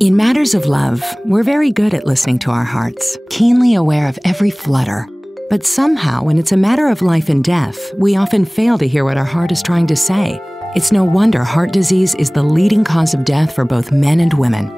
In matters of love, we're very good at listening to our hearts, keenly aware of every flutter. But somehow, when it's a matter of life and death, we often fail to hear what our heart is trying to say. It's no wonder heart disease is the leading cause of death for both men and women.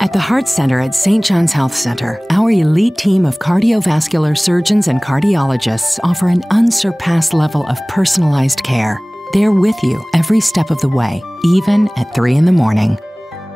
At the Heart Center at St. John's Health Center, our elite team of cardiovascular surgeons and cardiologists offer an unsurpassed level of personalized care. They're with you every step of the way, even at 3 in the morning.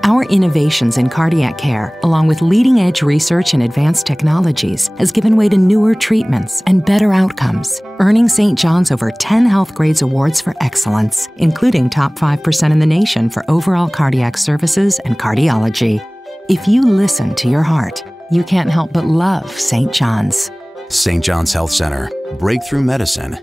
Our innovations in cardiac care, along with leading edge research and advanced technologies, has given way to newer treatments and better outcomes, earning St. John's over 10 Health Grades awards for excellence, including top 5% in the nation for overall cardiac services and cardiology. If you listen to your heart, you can't help but love St. John's. St. John's Health Center. Breakthrough medicine.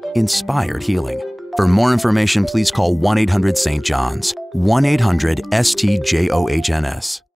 Inspired healing. For more information, please call 1 800 St. John's. 1 800 STJOHNS.